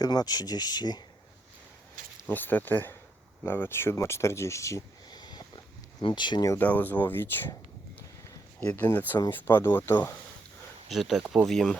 7.30. Niestety nawet 7.40. Nic się nie udało złowić. Jedyne co mi wpadło to, że tak powiem,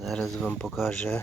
zaraz Wam pokażę.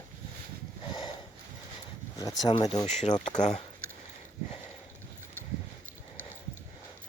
Wracamy do ośrodka.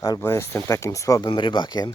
Albo jestem takim słabym rybakiem,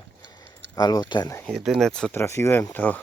albo ten. Jedyne co trafiłem to,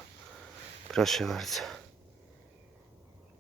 proszę bardzo,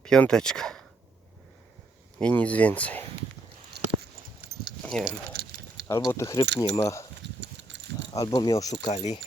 piąteczka. I nic więcej. Nie wiem. Albo tych ryb nie ma, albo mnie oszukali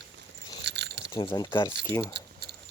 w tym wędkarskim.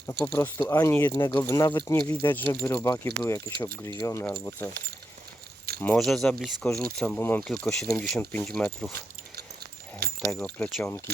No po prostu ani jednego, nawet nie widać, żeby robaki były jakieś obgryzione albo coś. Może za blisko rzucam, bo mam tylko 75 metrów tego plecionki.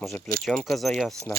Może plecionka za jasna.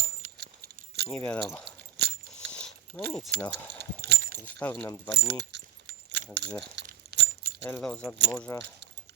Nie wiadomo. No nic no. Zostały nam dwa dni. Także Elo z Morza,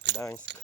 Gdańsk.